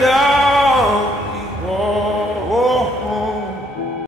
better.